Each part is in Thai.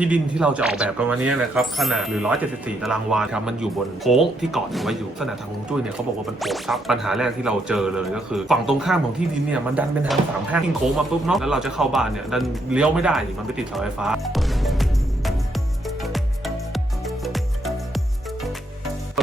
ที่ดินที่เราจะออกแบบกันวันนี้นะครับขนาดหรือ 174 ตารางวาครับมันอยู่บนโค้งที่เกาะเอาไว้อยู่ลักษณะทางฮวงจุ้ยเนี่ยเขาบอกว่ามันโอบซับปัญหาแรกที่เราเจอเลยก็คือ ฝั่งตรงข้ามของที่ดินเนี่ยมันดันเป็นทางสามแพร่งทิ้งโค้งมาปุ๊บเนาะแล้วเราจะเข้าบ้านเนี่ยดันเลี้ยวไม่ได้อีกมันไปติดเสาไฟฟ้า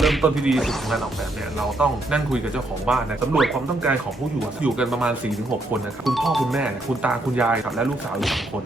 เริ่มต้นที่ดีสุดของการออกแบบเนี่ยเราต้องนั่งคุยกับเจ้าของบ้านนะสำรวจความต้องการของผู้อยู่อยอยู่กันประมาณ 4-6 คนนะครับคุณพ่อคุณแม่คุณตาคุณยายครับและลูกสาวอีกสองคน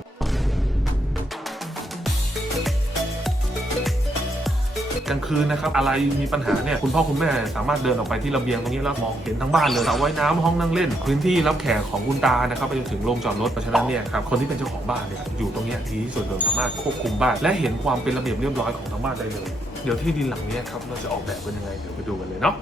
กลางคืนนะครับอะไรมีปัญหาเนี่ยคุณพ่อคุณแม่สามารถเดินออกไปที่ระเบียงตรงนี้แล้วมองเห็นทั้งบ้านเลยสระว่ายน้ำห้องนั่งเล่น พื้นที่รับแขกของคุณตานะครับไปจนถึงโรงจอดรถเพราะฉะนั้นเนี่ยครับคนที่เป็นเจ้าของบ้านเนี่ยอยู่ตรงนี้ดีที่สุดเลยสามารถควบคุมบ้าน และเห็นความเป็นระเบียบเรียบร้อยของทั้งบ้านได้เลย เดี๋ยวที่ดินหลังนี้ครับเราจะออกแบบเป็นยังไงเดี๋ยวไปดูกันเลยเนาะ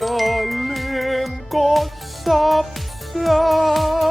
อย่าลืมกด subscribe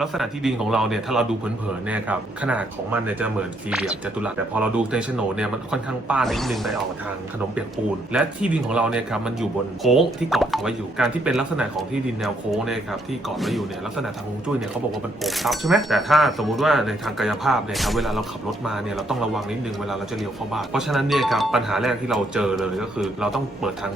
ลักษณะที่ดินของเราเนี่ยถ้าเราดูเผินๆเนี่ยครับขนาดของมันเนี่ยจะเหมือนสี่เหลี่ยมจัตุรัสแต่พอเราดูในโฉนดเนี่ยมันค่อนข้างป้านนิดนึงไปออกทางขนมเปียกปูน และที่ดินของเราเนี่ยครับมันอยู่บนโค้งที่เกาะเอาไว้อยู่ การที่เป็นลักษณะของที่ดินแนวโค้งเนี่ยครับที่เกาะไว้อยู่เนี่ยลักษณะทางฮวงจุ้ยเนี่ยเขาบอกว่ามันโอบซับใช่ไหมแต่ถ้าสมมุติว่าในทางกายภาพเนี่ยครับเวลาเราขับรถมาเนี่ยเราต้องระวังนิดนึงเวลาเราจะเลี้ยวเข้าบ้านเพราะฉะนั้นเนี่ยครับปัญหาแรกที่เราเจอเลยก็คือ เราต้องเปิดทาง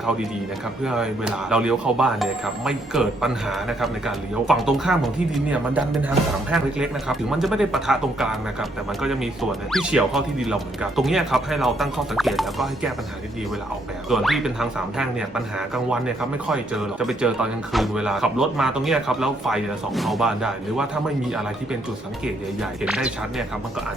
เข้าดีๆนะครับเพื่อให้เวลาเราเลี้ยวเข้าบ้านเนี่ยครับไม่เกิดปัญหานะครับในการเลี้ยวฝั่งตรงข้ามของที่ดินเนี่ยมันดันเป็นทางสามแพร่งเล็กๆนะครับถึงมันจะไม่ได้ปะทะตรงกลางนะครับแต่มันก็จะมีส่วนที่เฉียวเข้าที่ดินเราเหมือนกันตรงเนี้ยครับให้เราตั้งข้อสังเกตแล้วก็ให้แก้ปัญหาดีๆเวลาออกแบบ ส่วนที่เป็นทางสามแพร่งเนี่ยปัญหากลางวันเนี่ยครับไม่ค่อยเจอหรอกจะไปเจอตอนกลางคืนเวลาขับรถมาตรงเนี้ยครับแล้วไฟจะส่องเข้าบ้านได้ หรือว่าถ้าไม่มีอะไรที่เป็นจุดสังเกตใหญ่ๆ เห็นได้ชัดเนี่ยครับมันก็อาจ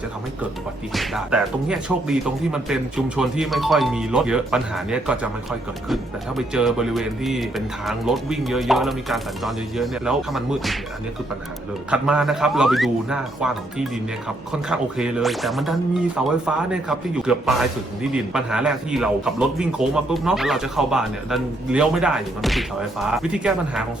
จะทำให้เกิดอุบัติเหตุได้ แต่ตรงเนี้ยโชคดีตรงที่มันเป็นชุมชนที่ไม่ค่อยมีรถเยอะปัญหาเนี้ยก็จะไม่ค่อยเกิดขึ้น แต่ถ้าไปเจอบริเวณที่เป็นทางรถวิ่งเยอะๆแล้วมีการสัญจรเยอะๆเนี่ยแล้วถ้ามันมืดอีกเนี่ยอันนี้คือปัญหาเลยถัดมานะครับเราไปดูหน้ากว้างของที่ดินเนี่ยครับค่อนข้างโอเคเลย แต่มันดันมีเสาไฟฟ้าเนี่ยครับที่อยู่เกือบปลายสุดของที่ดิน ปัญหาแรกที่เราขับรถวิ่งโค้งมาปุ๊บเนาะแล้วเราจะเข้าบ้านเนี่ยดันเลี้ยวไม่ได้เนี่ยมันไปติดเสาไฟฟ้า วิธีแก้ปัญหาของเ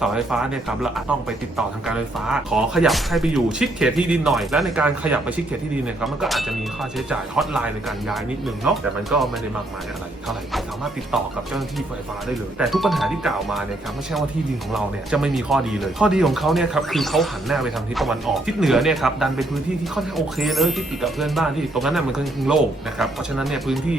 สาไฟฟ้าเนี่ยครับเราอาจต้องไปติดต่อทางการไฟฟ้า ขอขยับให้ไปอยู่ชิดเขตที่ดินหน่อย และในการขยับไปชิดเขตที่ดินเนี่ยครับมันก็อาจจะมีค่าใช้จ่ายฮอตไลน์ในการย้ายนิดนึงเนาะแต่มันก็ไม่ได้มากมายอะไรเท่าไหร่สามารถติดต่อกับเจ้าหน้าที่ไฟฟ้าได้เลย แต่ทุกปัญหาที่กล่าวมาเนี่ยครับไม่ใช่ว่าที่ดินของเราเนี่ยจะไม่มีข้อดีเลย ข้อดีของเขาเนี่ยครับคือเขาหันหน้าไปทางทิศตะวันออกทิศเหนือเนี่ยครับดันเป็นพื้นที่ที่ค่อนข้างโอเคเลยที่ติดกับเพื่อนบ้านที่ตรงนั้นน่ะมันค่อนข้างโล่งนะครับเพราะฉะนั้นเนี่ยพื้นที่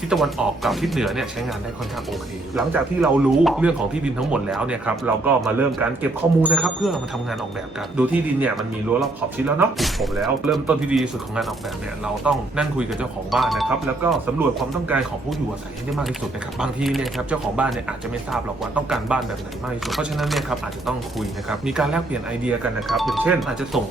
ทิศตะวันออกกับทิศเหนือเนี่ยใช้งานได้ค่อนข้างโอเค หลังจากที่เรารู้เรื่องของที่ดินทั้งหมดแล้วเนี่ยครับเราก็มาเริ่มการเก็บข้อมูลนะครับเพื่อมาทำงานออกแบบกันดูที่ดินเนี่ยมันมีรั้วรอบขอบชิดแล้วเนาะถูกผมแล้วเริ่มต้นที่ดีที่สุดของงานออกแบบเนี่ยเราต้องนั่งคุยกับเจ้าของบ้านนะครับแล้วก็สำรวจความต้องการของผู้อยู่อาศัยให้ได้มากที่สุดนะครับบางทีเนี่ยครับเจ้าของบ้านเนี่ยอาจจะไม่ทราบหรอกว่าต้องการบ้านแบบไหนมากที่สุดเพราะฉะนั้นเนี่ยครับอาจจะต้องคุยนะครับมีการแลกเปลี่ยนไอเดียกันนะครับอย่างเช่นอาจจะส่ง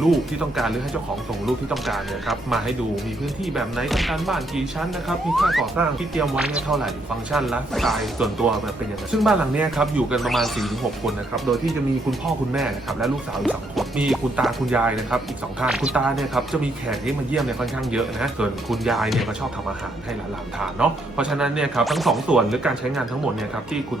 รูปที่ต้องการหรือให้เจ้าของส่งรูปที่ต้องการเนี่ยครับมาให้ดูมีพื้นที่แบบไหนต้องการบ้านกี่ชั้นนะครับมีค่าก่อสร้างที่เตรียมไว้เนี่ยเท่าไหร่ฟังก์ชันและสไตล์ส่วนตัวแบบเป็นยังไงซึ่งบ้านหลังเนี้ยครับอยู่กันประมาณ4-6คนนะครับโดยที่จะมีคุณพ่อคุณแม่นะครับและลูกสาวอีกสองคน มีคุณตาคุณยายนะครับอีกสองท่านคุณตาเนี่ยครับจะมีแขกที่มาเยี่ยมเนี่ยค่อนข้างเยอะนะส่วนคุณยายเนี่ยก็ชอบทำอาหารให้หลานๆทานเนาะเพราะฉะนั้นเนี่ยครับทั้งสองส่วนหรือการใช้งานทั้งหมดเนี่ยครับที่คุณ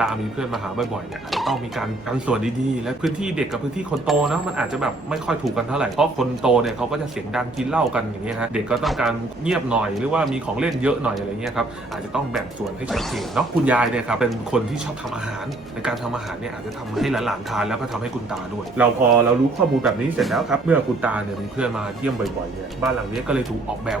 ตามีเพื่อนมาหาบ่อยๆเนี่ยอาจจะต้องมีการกันส่วนดีๆ และพื้นที่เด็กกับพื้นที่คนโตนะมันอาจจะแบบไม่ค่อยถูกกันเท่าไหร่เพราะคนโตเนี่ยเขาก็จะเสียงดังกินเหล้ากันอย่างเงี้ยฮะเด็กก็ต้องการเงียบหน่อยหรือว่ามีของเล่นเยอะหน่อยอะไรเงี้ยครับอาจจะต้องแบ่งส่วนให้ชัดเจนเนาะคุณยายเนี่ยครับเป็นคนที่ชอบทำอาหารในการทำอาหารเนี่ยอาจจะทำให้หลานๆทานแล้วก็ทำให้คุณตาด้วย เราพอเรารู้ข้อมูลแบบนี้เสร็จแล้วครับ เมื่อคุณตาเนี่ยมีเพื่อนมาเยี่ยมบ่อยๆเนี่ยบ้านหลังนี้ก็เลยถูกออกแบบ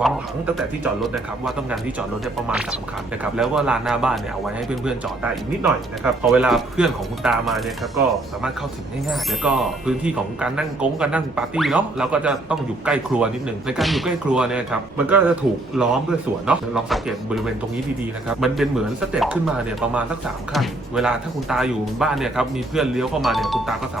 วางผังตั้งแต่ที่จอดรถนะครับว่าต้องการที่จอดรถเนี่ยประมาณ3คันนะครับแล้วก็ลานหน้าบ้านเนี่ยเอาไว้ให้เพื่อนๆจอดได้อีกนิดหน่อยนะครับพอเวลาเพื่อนของคุณตามาเนี่ยครับก็สามารถเข้าถึงได้ง่ายแล้วก็พื้นที่ของการนั่งกงการนั่งปาร์ตี้เนาะเราก็จะต้องอยู่ใกล้ครัวนิดหนึ่งในการอยู่ใกล้ครัวเนี่ยครับมันก็จะถูกล้อมด้วยสวนเนาะลองสังเกตบริเวณตรงนี้ดีๆนะครับมันเป็นเหมือนสเต็ปขึ้นมาเนี่ยประมาณสักสามขั้นเวลาถ้าคุณตาอยู่บ้านเนี่ยครับมีเพื่อนเลี้ยวเข้ามาเนี่ยคุณตาก็สา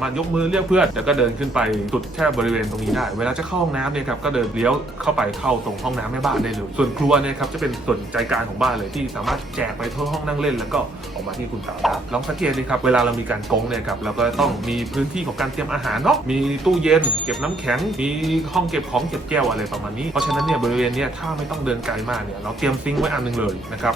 มารถยกมือเรียกเพื่อนแล้วก็เดินขึ้นไปสุดแค่บริเวณตรงนี้ได้ เวลาจะเข้าห้องน้ำเนี่ยครับก็เดินเลี้ยวเข้าไปเข้าตรงห้องน้ำแม่บ้านได้เลย ส่วนครัวเนี่ยครับจะเป็นส่วนใจกลางของบ้านเลยที่สามารถแจกไปทั่วห้องนั่งเล่น แล้วก็ออกมาที่คุณตาได้ลองสังเกตดูครับเวลาเรามีการกงเนี่ยครับเราก็ต้องมีพื้นที่ของการเตรียมอาหารเนาะมีตู้เย็น เก็บน้ำแข็ง มีห้องเก็บของเก็บแก้วอะไรประมาณนี้เพราะฉะนั้นเนี่ยบริเวณเนี้ยถ้าไม่ต้องเดินไกลมากเนี่ยเราเตรียมซิงค์ไว้อันหนึงเลยนะครับ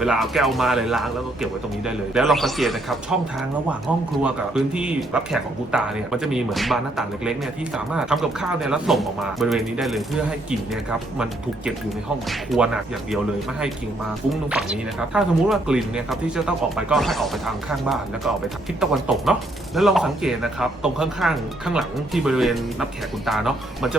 เวลาเอาแก้วมาเลยล้างแล้วก็เก็บไว้ตรงนี้ได้เลย แล้วลองสังเกตนะครับช่องทางระหว่างห้องครัวกับพื้นที่รับแขกของคุณตาเนี่ยมันจะมีเหมือนบานหน้าต่างเล็กๆเนี่ยที่สามารถทำกับข้าวเนี่ยแล้วส่งออกมาบริเวณนี้ได้เลยเพื่อให้กลิ่นเนี่ยครับมันถูกเก็บอยู่ในห้องครัวหนักอย่างเดียวเลยไม่ให้กลิ่นมาฟุ้งตรงฝั่งนี้นะครับถ้าสมมุติว่ากลิ่นเนี่ยครับที่จะต้องออกไปก็ให้ออกไปทางข้างบ้านแล้วก็ออกไปทางทิศตะวันตกเนาะแล้วลองสังเกตนะครับตรงข้างๆข้างหลังที่บริเวณรับแขกคุณตาเนาะมันจะ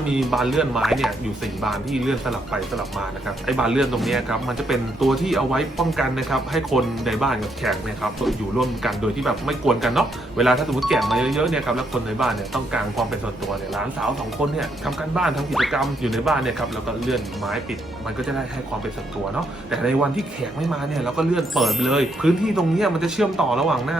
มีบานเลื่อนไม้เนี่ยอยู่สี่บานที่เลื่อนสลับไปสลับมานะครับไอ้บานเลื่อนตรงนี้ครับมันจะเป็นตัวที่เอาไว้ป้องกันนะครับให้คนในบ้านกับแขกเนี่ยครับอยู่ร่วมกันโดยที่แบบไม่กวนกันเนาะเวลาถ้าสมมติแขกมาเยอะๆเนี่ยครับแล้วคนในบ้านเนี่ยต้องการความเป็นส่วนตัวเนี่ยหลานสาวสองคนเนี่ยทำการบ้านทำกิจกรรมอยู่ในบ้านเนี่ยครับแล้วก็เลื่อนไม้ปิด มันก็จะได้ให้ความเป็นส่วนตัวเนาะแต่ในวันที่แขกไม่มาเนี่ยเราก็เลื่อนเปิดไปเลย พื้นที่ตรงเนี้ยมันจะเชื่อมต่อระหว่างหน้า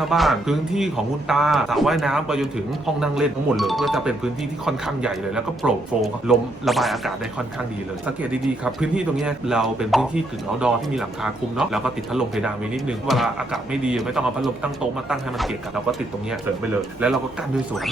บ้าน พื้นที่ของคุณตาสระว่ายน้ำไปจนถึงห้องนั่งเล่นทั้งหมดเลยก็จะเป็นพื้นที่ที่ค่อนข้างใหญ่เลยแล้วก็โปร่งโฟลว์ลมระบายอากาศได้ค่อนข้างดีเลย สังเกตดีๆครับพื้นที่ตรงเนี้ยเราเป็นพื้นที่กึ่งเอาดอที่มีหลังคาคุมเนาะแล้วก็ติดพัดลมเพดานไว้นิดนึงเวลาอากาศไม่ดีไม่ต้องเอาพัดลมตั้งโต๊ะมาตั้งให้มันเกะกะเราก็ติดตรงนี้เสริมไปเลย แล้วเราก็กั้นด้วยสวน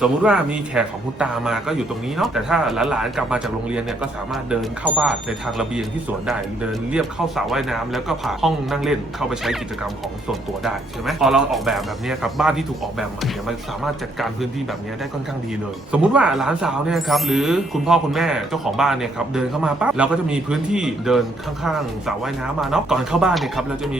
สมมุติว่ามีแขกของคุณตามาก็อยู่ตรงนี้เนาะแต่ถ้าหลานๆกลับมาจากโรงเรียนเนี่ยก็สามารถเดินเข้าบ้านในทางระเบียงที่สวนได้เดินเรียบเข้าสระว่ายน้ำแล้วก็ผ่านห้องนั่งเล่นเข้าไปใช้กิจกรรมของส่วนตัวได้ใช่ไหมพอเราออกแบบแบบนี้ครับบ้านที่ถูกออกแบบใหม่เนี่ยมันสามารถจัดการพื้นที่แบบนี้ได้ค่อนข้างดีเลย สมมุติว่าหลานสาวเนี่ยครับหรือคุณพ่อคุณแม่เจ้าของบ้านเนี่ยครับเดินเข้ามาปั๊บเราก็จะมีพื้นที่เดินข้างๆสระว่ายน้ำมาเนาะก่อนเข้าบ้านเนี่ยครับเราจะมี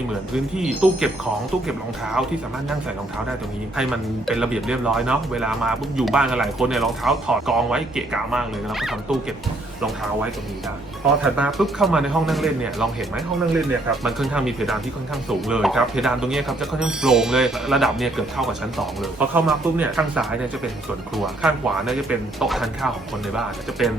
เหมือนพื้นที่ตู้เก็บของตู้เก็บรองเท้าที่สามารถนั่งใส่รองเท้าได้ตรงนี้ ให้มันเป็นระเบียบเรียบร้อยเนาะเวลามาปุ๊บอยู่บ้านกันหลายคนเนี่ยรองเท้าถอดกองไว้เกะกะมากเลยเราก็ทำตู้เก็บ รองเท้าไว้ตรงนี้ได้พอถัดมาปุ๊บเข้ามาในห้องนั่งเล่นเนี่ยลองเห็นไหมห้องนั่งเล่นเนี่ยครับมันค่อนข้างมีเพดานที่ค่อนข้างสูงเลยครับเพดานตรงนี้ครับจะค่อนข้างโปร่งเลยระดับเนี่ยเกือบเท่ากับชั้นสองเลยพอเข้ามาปุ๊บเนี่ยข้างซ้ายเนี่ยจะเป็นส่วนครัว ข้างขวาเนี่ยจะเป็นโต๊ะทานข้าวของคนในบ้าน จะเป็น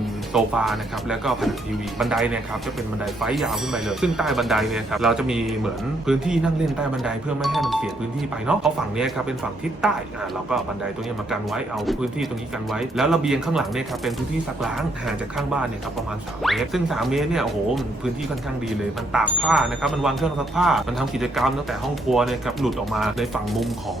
โซฟานะครับแล้วก็ผนังทีวีบันไดเนี่ยครับจะเป็นบันไดไฟยาวขึ้นไปเลย ซึ่งใต้บันไดเนี่ยครับเราจะมีเหมือนพื้นที่นั่งเล่นใต้บันไดเพื่อไม่ให้มันเสียพื้นที่ไปเนาะเพราะฝั่งนี้ครับเป็นฝั่งทิศใต้อ่าเราก็บันไดตรงนี้มากันไว้เอาพื้นที่ตรงนี้กันไว้ แล้วระเบียงข้างหลังเนี่ยครับเป็นพื้นที่ซักล้างห่างจากข้างบ้านเนี่ยครับประมาณ 3 เมตร ซึ่ง 3 เมตรเนี่ยโอ้โหมันพื้นที่ค่อนข้างดีเลย มันตากผ้านะครับมันวางเครื่องซักผ้า มันทำกิจกรรมตั้งแต่ห้องครัวเนี่ยครับหลุดออกมาในฝั่งมุมของ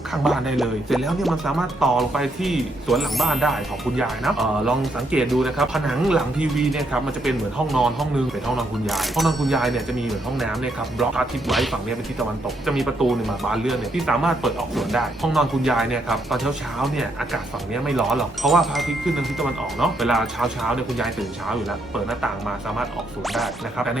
ข้างบ้านได้เลย เสร็จแล้วเนี่ยมันสามารถต่อลงไปที่สวนหลังบ้านได้ของคุณยายนะเออลองสังเกตดูนะครับผนังหลังทีวีเนี่ยครับมันจะเป็นเหมือนห้องนอนห้องนึงเป็นห้องนอนคุณยาย ห้องนอนคุณยายเนี่ยจะมีเหมือนห้องน้ำเนี่ยครับบล็อกอาทิตย์ไว้ฝั่งเนี้ยเป็นทิศตะวันตกจะมีประตูเนี่ยมาบานเลื่อนเนี่ยที่สามารถเปิดออกสวนได้ ห้องนอนคุณยายเนี่ยครับตอนเช้าเช้าเนี่ยอากาศฝั่งเนี้ยไม่ร้อนหรอกเพราะว่าพระอาทิตย์ขึ้นทางทิศตะวันออกเนาะเวลาเช้าเช้าเนี่ยคุณยายตื่นเช้าอยู่แล้ว เปิดหน้าต่างมาสามารถออกสวนได้นะครับ แต่ใน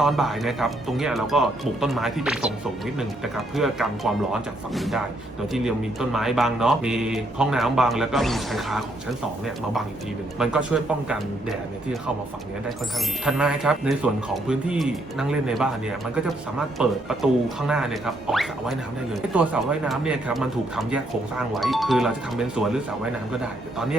ตอนบ่ายนะครับตรงเนี้ยเราก็ปลูกต้นไม้ที่เป็นทรงสูงนิดนึงนะครับเพื่อกันความร้อนจากฝั่งนี้ได้ โดยที่เรียมีต้นไม้บังเนาะมีห้องน้ำบังแล้วก็มีชายคาของชั้นสองเนี่ยมาบังอีกทีหนึ่งมันก็ช่วยป้องกันแดดเนี่ยที่จะเข้ามาฝั่งนี้ได้ค่อนข้างดีถัดมาครับในส่วนของพื้นที่นั่งเล่นในบ้านเนี่ยมันก็จะสามารถเปิดประตูข้างหน้าเนี่ยครับออกสระว่ายน้ำได้เลยตัวสระว่ายน้ำเนี่ยครับมันถูกทำแยกโครงสร้างไว้ คือเราจะทำเป็นสวนหรือสระว่ายน้ำก็ได้ ตอนนี้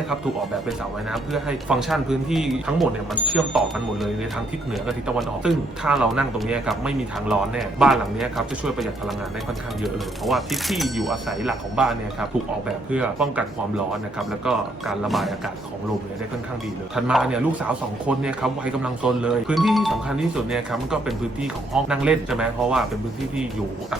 ครับถูกออกแบบเป็นสระว่ายน้ำเพื่อให้ฟังก์ชันพื้นที่ทั้งหมดเนี่ยมันเชื่อมต่อกันหมดเลยในทางทิศเหนือกับทิศตะวันออก ซึ่งถ้าเรานั่งตรงนี้ครับไม่มีทางร้อนแน่บ้านหลังนี้ครับจะช่วยประหยัดพลังงานได้ค่อนข้างเยอะเลย เพราะว่าทิศที่อยู่อาศัยหลักของบ้านเนี่ยครับถูกออกแบบเพื่อป้องกันความร้อนนะครับแล้วก็การระบายอากาศของลมเนี่ยได้ค่อนข้างดีเลย ถัดมาเนี่ยลูกสาวสองคนเนี่ยครับวัยกำลังซนเลย พื้นที่ที่สำคัญที่สุดเนี่ยครับมันก็เป็นพื้นที่ของห้องนั่งเล่นใช่ไหมเพราะว่าเป็นพื้นที่ที่อยู่อา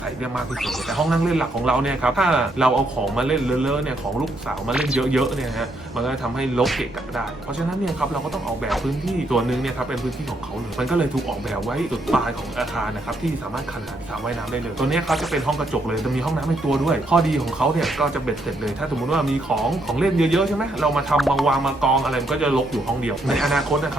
ศัยได้มากที่สุดแต่ห้องนั่งเล่นหลักของเราเนี่ยครับถ้าเราเอาของมาเล่นเลอะๆเนี่ยของลูกสาวมาเล่นเยอะๆเนี่ยฮะมันก็จะทำให้ลกเกะกะได้ เพราะฉะนั้นเนี่ยครับเราก็ต้องออกแบบพื้นที่ส่วนหนึ่งเนี่ยครับเป็นพื้นที่ของเขาเลยมันก็เลยถูกออกแบบไว้จุดปลายของอาคารนะครับที่สามารถขนานสระว่ายน้ำได้เลย ตัวนี้เขาจะเป็นห้องกระจกเลยจะมีห้องน้ำในตัวด้วย ข้อดีของเขาเนี่ยก็จะเบ็ดเสร็จเลย ถ้าสมมติว่ามีของของเล่นเยอะๆใช่ไหมเรามาทำมาวางมากองอะไรมันก็จะลกอยู่ห้องเดียว ในอนาคตนะค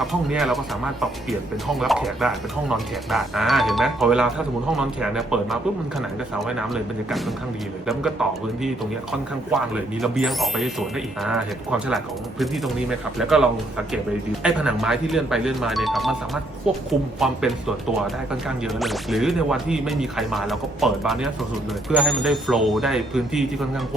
รับห้องนี้เราก็สามารถปรับเปลี่ยนเป็นห้องรับแขกได้เป็นห้องนอนแขกได้อ่าเห็นไหมพอเวลาถ้าสมมติห้องนอนแขกเนี่ยเปิดมาปุ๊บมันขนานกับสระว่ายน้ำเลยบรรยากาศค่อนข้างดีเลยแล้วมันก็ต่อพื้นที่ตรงนี้ค่อนข้างกว้างเลยมีระเบียงออกไปสวนได้อีกอ่าเห็นความฉลาดของพื้นที่ตรงนี้ไหมครับแล้วก็ลองสังเกตไปดีไอ้ผนังไม้ที่เลื่อนไปเลื่อนมาเนี่ยครับมันสามารถควบคุมความเป็นส่วนตัวได้ค่อนข้างเยอะเลย หรือในวันที่ไม่มีใครมาเราก็เปิดบานเนี้ยสุดๆเลย เพื่อให้มันได้โฟล์ได้พื้นที่ที่ค่อนข้างก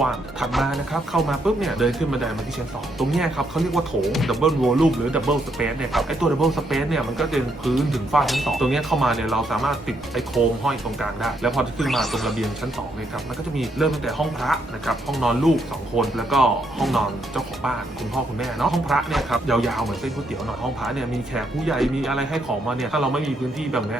ว้างถัดมานะครับเข้ามาปุ๊บเนี่ยเดินขึ้นบันไดมาที่ชั้นสองตรงเนี้ยครับเขาเรียกว่าโถงดับเบิลวอลลุ่มหรือดับเบิลสเปซเนี่ยครับไอ้ตัวดับเบิลสเปซเนี่ยมันก็จะเป็นพื้นถึงฝ้าชั้นสองตรงเนี้ยเข้ามาเนี่ยเราสามารถติดไอ้โครงห้อยตรงกลางได้ แล้วพอขึ้นมาตรงระเบียงชั้นสองเนี่ยครับมันก็จะมีเริ่มตั้งแต่ห้องพระนะครับห้องนอนลูกสองคน แล้วก็ห้องนอนเจ้าของบ้านคุณพ่อคุณแม่เนาะห้องพระเนี่ยครับยาวๆเหมือนเส้นก๋วยเตี๋ยวหน่อยห้องพระระเนี่ยมีแขกผู้ใหญ่มีอะไรให้ของมาเนี่ยถ้าเราไม่มีพื้นที่แบบนี้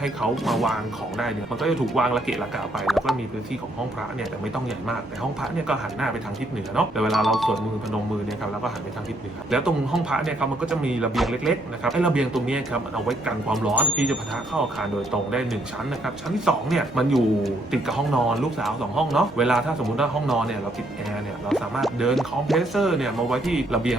ให้เขามาวางของได้เนี่ยมันก็จะถูกวางระเกะระกะไป แล้วก็มีพื้นที่ของห้องพระเนี่ยแต่ไม่ต้องใหญ่มากแต่ห้องพระเนี่ยก็หันหน้าไปทางทิศเหนือเนาะแต่เวลาเราสวดมือพนมมือเนี่ยครับแล้วก็หันไปทางทิศเหนือแล้วตรงห้องพระเนี่ยครับมันก็จะมีระเบียงเล็กๆนะครับไอ้ระเบียงตรงนี้ครับมันเอาไว้กันความร้อนที่จะปะทะเข้าอาคารโดยตรงได้หนึ่งชั้นนะครับชั้นที่สองเนี่ยมันอยู่ติดกับห้องนอนลูกสาวสองห้องเนาะเวลาถ้าสมมติว่าห้องนอนเนี่ยเราติดแอร์เนี่ยเราสามารถเดินคอมเพรสเซอร์เนี่ยมาไว้ที่ระเบียง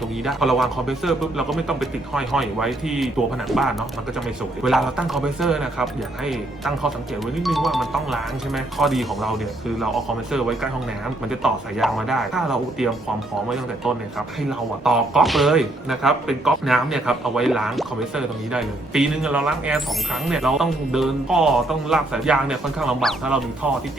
ตรงนี้ได้พอเราวางคอมเพรสเซอร์ปุ๊บเราก็ไม่ต้องไปติดห้อยๆไว้ที่ตัวผนังบ้านเนาะมันก็จะไม่สวย เวลาเราตั้งคอมเพรสเซอร์นะครับอยากให้ตั้งข้อสังเกตไว้นิดนึงว่ามันต้องล้างใช่ไหมข้อดีของเราเนี่ยคือเราเอาคอมเพรสเซอร์ไว้ใกล้ห้องน้ำมันจะต่อสายยางมาได้ ถ้าเราเตรียมความพร้อมไว้ตั้งแต่ต้นเนี่ยครับให้เราอะต่อก๊อกเลยนะครับเป็นก๊อกน้ำเนี่ยครับเอาไว้ล้างคอมเพรสเซอร์ตรงนี้ได้เลยปีนึงเราล้างแอร์สองครั้งเนี่ยเราต้องเดินท่อต้องลากสายยางเนี่ยค่อนข้างลำบากถ้าเรามีท่อที่เต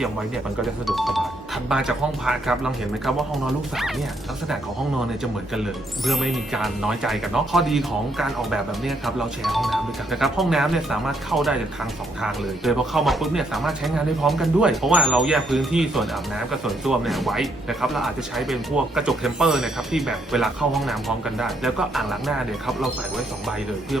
รียมไว้เนี่ยมันก็จะสะดวกสบาย ถัดมาจากห้องพักครับเราเห็นไหมครับว่าห้องนอนลูกสาวเนี่ยลักษณะของห้องนอนเนี่ยจะเหมือนกันเลย เพื่อไม่มีการน้อยใจกันเนาะข้อดีของการออกแบบแบบนี้ครับเราแชร์ห้องน้ำด้วยกันนะครับห้องน้ำเนี่ยสามารถเข้าได้จากทางสองทางเลยโดยพอเข้ามาปุ๊บเนี่ยสามารถใช้งานได้พร้อมกันด้วย เพราะว่าเราแยกพื้นที่ส่วนอาบน้ำกับส่วนส้วมเนี่ยไว้นะครับเราอาจจะใช้เป็นพวกกระจกเทมเปอร์นะครับที่แบบเวลาเข้าห้องน้ำพร้อมกันได้ แล้วก็อ่างล้างหน้าเนี่ยครับเราใส่ไว้สองใบเลยเพื่อ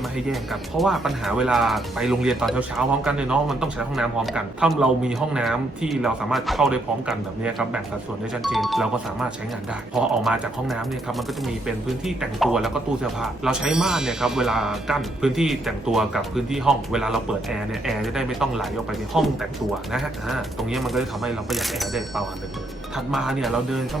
ไม่ให้แย่งกัน เพราะว่าปัญหาเวลาไปโรงเรียนตอนเช้าๆพร้อมกันเนี่ยเนาะมันต้องใช้ห้องน้ำพร้อมกัน ถ้าเรามีห้องน้ำที่เราสามารถเข้าได้พร้อมกันแบบเนี่ยครับแบ่งสัดส่วนได้ชัดเจนเราก็สามารถใช้งานได้ พอออกมาจากห้องน้ำเนี่ยครับมันก็จะมีเป็นพื้นที่แต่งตัวแล้วก็ตู้เสื้อผ้าเราใช้ม่านเนี่ยครับเวลากั้นพื้นที่แต่งตัวกับพื้นที่ห้องเวลาเราเปิดแอร์เนี่ยแอร์จะได้ไม่ต้องไหลออกไปในห้องแต่งตัวนะฮะอ่าตรงนี้มันก็จะทำให้เราประหยัดแอร์ได้ประมาณหนึงเลยถัดมาเนี่ยเราเดินเข้า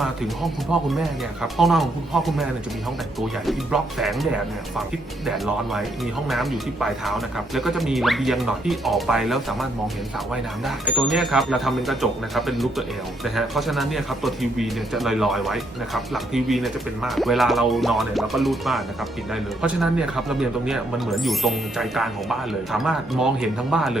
มาถึงห้องคุณพ่อคุณแม่เนี่ยครับห้องนอนของคุณพ่อคุณแม่เนี่ยจะมีห้องแต่งตัวใหญ่ที่บล็อกแสงแดดเนี่ยฝั่งที่แดดร้อนไว้ มีห้องน้ำอยู่ที่ปลายเท้านะครับแล้วก็จะมีระเบียงหน่อยที่ออกไปแล้วสามารถมองเห็นสระว่ายน้ำได้ไอตัวเนี้ยครับเราทำเป็นกระจกนะครับเป็นลูกตัวเอลนะฮะเพราะฉะนั้นเนี่ยครับตัวทีวีเนี่ยจะลอยๆไว้นะครับหลังทีวีเนี่ยจะเป็นม่านเวลาเรานอนเนี่ยเราก็รูดม่านนะครับปิดได้เลยเพราะฉะนั้นเนี่ยครับระเบียงตรงเนี้ยมันเหมือนอยู่ตรงใจกลางของบ้านเลย สามารถมองเห็นทั้งบ้านเล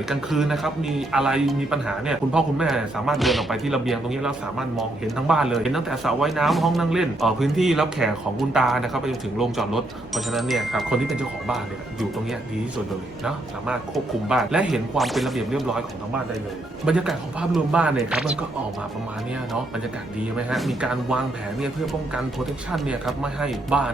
ยกลางคืนนะครับมีอะไรมีปัญหาเนี่ยคุณพ่อคุณแม่สามารถเดินออกไปที่ระเบียงตรงนี้แล้วสามารถมองเห็นทั้งบ้านเลย เห็นตั้งแต่สระว่ายน้ำห้องนั่งเล่นเอ่อพื้นที่รับแขกของคุณตานะครับไปจนถึงโรงจอดรถ เพราะฉะนั้นเนี่ยครับคนที่เป็นเจ้าของบ้านเนี่ยอยู่ตรงเนี้ยดีที่สุดเลยนะสามารถควบคุมบ้านและเห็นความเป็นระเบียบเรียบร้อยของทั้งบ้านได้เลย บรรยากาศของภาพรวมบ้านเนี่ยครับมันก็ออกมาประมาณเนี้ยเนาะบรรยากาศดีไหมฮะมีการวางแผนเนี่ยเพื่อป้องกัน protection เนี่ยครับไม่ให้บ้าน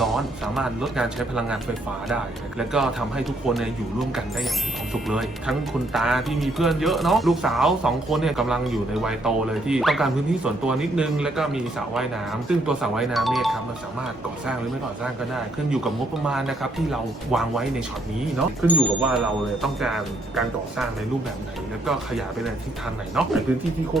ร้อนสามารถลดการใช้พลังงานไฟฟ้าได้ แล้วก็ทำให้ทุกคนเนี่ยอยู่ร่วมกันได้อย่างมีความสุขเลย ทั้งคุณตาที่มีเพื่อนเยอะเนาะลูกสาวสองคนเนี่ยกำลังอยู่ในวัยโตเลยที่ต้องการพื้นที่ที่ส่วนตัวนิดนึง แล้วก็มีสระว่ายน้ำซึ่งตัวสระว่ายน้ำเนี่ยครับมันสามารถก่อสร้างหรือไม่ก่อสร้างก็ได้ ขึ้นอยู่กับงบประมาณนะครับที่เราวางไว้ในช็อตนี้เนาะขึ้นอยู่กับว่าเราเลยต้องการการก่อสร้างในรูปแบบไหน แล้วก็ขยายไปในทิศทางไหนเนาะในพื้นที่ที่คว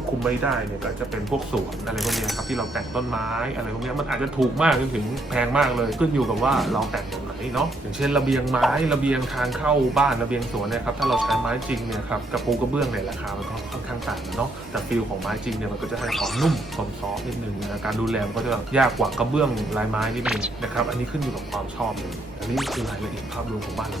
บคุมไม่ได้เนี่ยก็จะเป็นพวกสวนอะไรพวกนี้ครับที่เราแต่งต้นไม้อะไรพวกนี้มันอาจจะถูกมากจนถึงแพงมากเลย ขึ้นอยู่กับว่าเราแต่งแบบไหนเนาะอย่างเช่นระเบียงไม้ระเบียงทางเข้าบ้านระเบียงสวนเนี่ยครับถ้าเราใช้ไม้จริงเนี่ยครับกับปูกระเบื้องเนี่ยราคามันก็ค่อนข้างต่างกันเนาะแต่ฟิลของไม้จริงเนี่ยมันก็จะให้ความนุ่มความซอฟนิดนึงนะการดูแลมันก็จะยากกว่ากระเบื้องลายไม้นิดนึงนะครับอันนี้ขึ้นอยู่กับความชอบเลยอันนี้คือรายละเอียดภาพรวมของบ้านหลั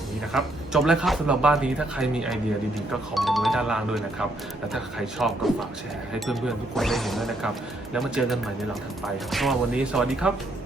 งนี้นะครับจบแล้วครับสำหรับบ้านนี้ถ้าใครมีไอเดียดีๆก็คอมเมนต์ไว้ด้านล่างด้วยนะครับและถ้าใครชอบก็ฝากแชร์ให้เพื่อนๆทุกคนได้เห็นด้วยนะครับแล้วมาเจอกันใหม่ในหลังถัดไปครับสำหรับวันนี้สวัสดีครับ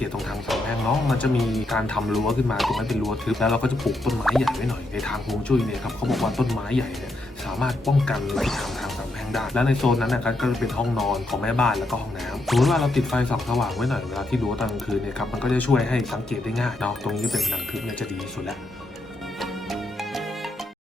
เกตตรงทางสามแพร่งเนาะมันจะมีการทำรั้วขึ้นมาตรงนั้นเป็นรั้วทึบแล้วเราก็จะปลูกต้นไม้ใหญ่ไว้หน่อยในทางฮวงจุ้ยเนี่ยครับเขาบอกว่าต้นไม้ใหญ่เนี่ยสามารถป้องกันไหลทางทางสามแพร่งได้และในโซนนั้นนะครับก็จะเป็นห้องนอนของแม่บ้านแล้วก็ห้องน้ำสมมติว่าเราติดไฟส่องสว่างไว้หน่อยเวลาที่รั้วตอนกลางคืนเนี่ยครับมันก็จะช่วยให้สังเกตได้ง่ายเนาะตรงนี้เป็นผนังทึบเนี่ยจะดีที่สุดแล้ว